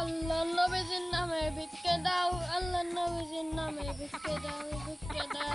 আল্লাহ নবীজির নামে ভিক্ষে দাও আল্লাহ নবীজির নামে ভিক্ষে দাও ভিক্ষে দাও।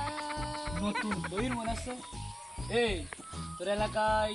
নতুন বইয়ের মনে আছে? এই তোর এলাকায়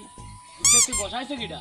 ভিক্ষা তুই বসাইছে কিটা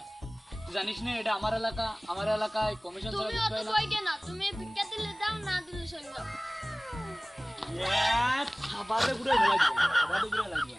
জানিস না এটা আমার এলাকা আমার এলাকায় কমিশন তুমি অত না। কই কেনা তুমি ভিক্ষা দিলে দাও না দিলে সই দাও খাবারে ঘুরে লাগবে খাবারে ঘুরে লাগবে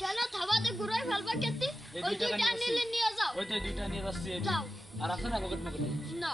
কেন থাবাতে ঘুরাই ফেলবা কেতি ওই দুইটা নিলে নিয়ে ওই তো দুইটা নিয়ে যাচ্ছি আর আছে না পকেট মকেটে? না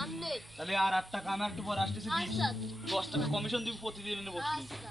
আমি নেই। তাহলে আর আট টাকা আমি একটু পর আসতেছি দশ টাকা কমিশন দিব প্রতিদিন আচ্ছা।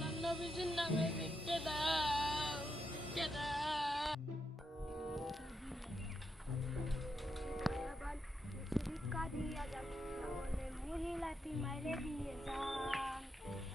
যান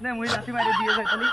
না মুই লাঠি মারি দিয়ে যাই খালি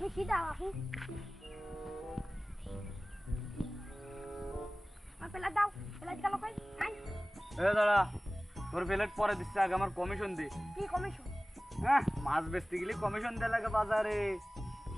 দেখি দাও আপনি এ দাদা তোর প্লেট পরে দিচ্ছে আগে আমার কমিশন দে। কি কমিশন হ্যাঁ মাছ বেচতে গেলে কমিশন দেওয়া লাগে বাজারে।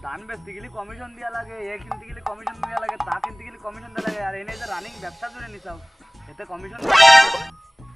ধান বেচতে গেলে কমিশন দেওয়া লাগে এ কিনতে গেলে কমিশন দেওয়া লাগে তা কিনতে গেলে কমিশন দেওয়া লাগে। আর এনে যে রানিং ব্যবসা জুড়ে নিছাও এতে কমিশন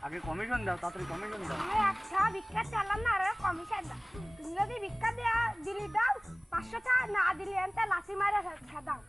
আগে কমিশন দাও তাড়াতাড়ি কমিশন দাও। একটা ভিক্ষা চালান না আরে কমিশন দাও। তুমি যদি ভিক্ষা দেয়া দিলি দাও পাঁচশো টাকা না দিলি এনতে লাঠি মারে দাও।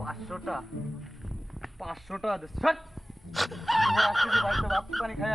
পাঁচশোটা? পাঁচশোটা দে বাড়িতে পানি খাই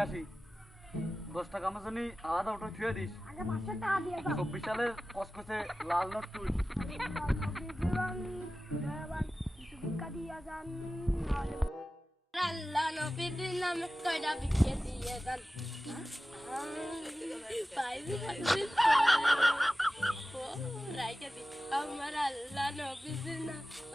আমার আল্লাহ নবীর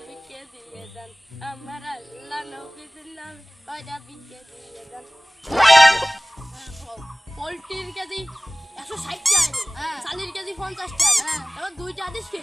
ভিক্ষা দিয়ে যান আমার পোলট্রির কেজি একশো ষাট টাকা চালির কেজি পঞ্চাশ টাকা এবার দুইটা দিস কে?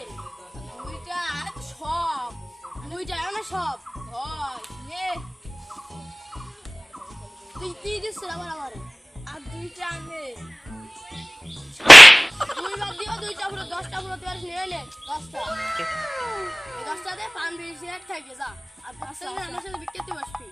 দুইটা আর সব। দুইটা মানে সব। হয় তুই তুই দিস আবার আমার আর দুইটা আনে। দুইবার দিও দুইটা পুরো দশটা পুরো তুই আর নিয়ে নে দশটা। এই দশটা দে পান বিশ এক থাকে যা। আর দশটা নিয়ে আমার সাথে বিক্রি বসবি।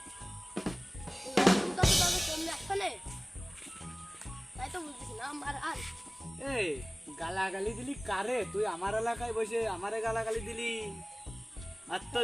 তাই তো বুঝতেছি না আমার আর। এই গালাগালি দিলি কারে? তুই আমার এলাকায় বসে আমারে গালাগালি দিলি। আর তো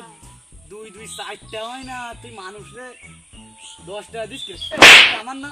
দুই দুই চারটা হয় না। তুই মানুষরে দিস কে? আমার না।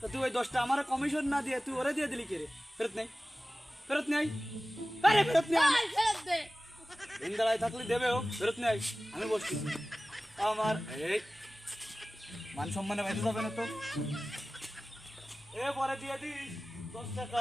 তো তুই ওই দশটা আমার কমিশন না দিয়ে তুই ওরে দিয়ে দিলি কে রে? ফেরত নেই। ফেরত নেই। আরে ফেরত নেই ইন্দারায় থাকলে দেবে ও। ফেরত নেই। আমি বসছি। আমার এই মান সম্মানে বাইতে যাবে না তো। এ পরে দিয়ে দিস দশ টাকা।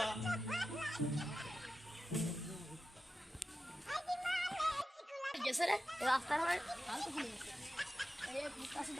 গেছে রে রাস্তার আমার ফালতু ফুল গেছে।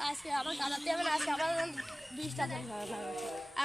আজকে আমার গালাতে হবে না আজকে আমার বিশটা দিন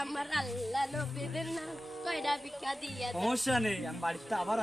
আমার আল্লাহ নবীদের নাম কয়টা ভিক্ষা দিয়ে সমস্যা নেই আমি বাড়িতে আবার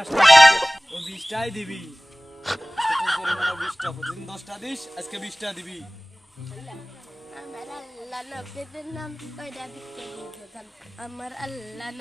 বিশটাই দিবি। বিশটা প্রতিদিন দশটা দিস আজকে বিশটা দিবি। আমার আল্লাহ নবীদের নাম কয়টা ভিক্ষা দিয়ে আমার নাম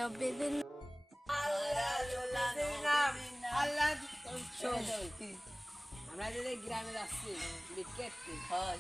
যদি গ্রামে যাচ্ছি বিকেট হয়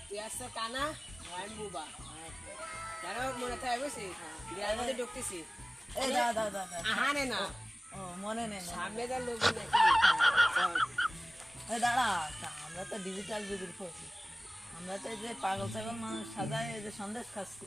তুই আসছো কানা আমি বুবা কেন মনে থাকে বুঝছি গ্রামের মধ্যে ঢুকতেছি না মনে নেই সামনে লোক দাঁড়া আমরা তো ডিজিটাল যুগের পড়ছি আমরা তো এই যে পাগল ছাগল মানুষ সাজায় এই যে সন্দেশ খাচ্ছি।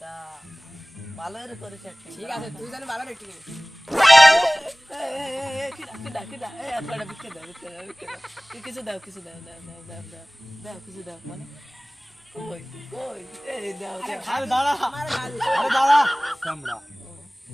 তা ভালো করে করেছে ঠিক আছে তুই জানি ভালো। এই, কিছু দাও, কিছু দাও, দাও, দাও, দাও, দাও, দাও, কিছু দাও, মানে। কই, কই, এই, দাও, দাও। দাঁড়া। আমার গাল আরে দাঁড়া। কামড়া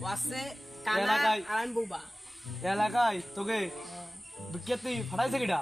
আসছে কানা এলাকায়- বুবা এলাকায় তোকে তুই ফাটাইছে কিটা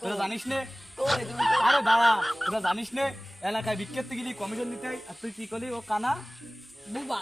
তোরা জানিস নে? আরে দাঁড়া তোরা জানিস নে? এলাকায় বিকেট গেলি কমিশন দিতে হয়, আর তুই কি করলি? ও কানা? বুবা।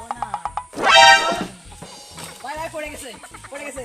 ও না, ভাই ভাই পড়ে গেছে পড়ে গেছে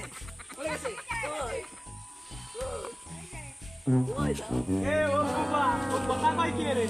পড়ে গেছে। কই, কই, কই দাও, এ ও বাবা ও কথা কই কি রে?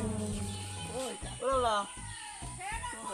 ওলা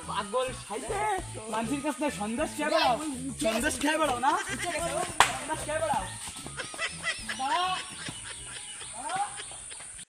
পাগল সাইতে। মানুষের কাছে সন্দেশ খেয়ে বেড়াও। সন্দেশ খেয়ে বেড়াও না? সন্দেশ খেয়ে বেড়াও। Oh!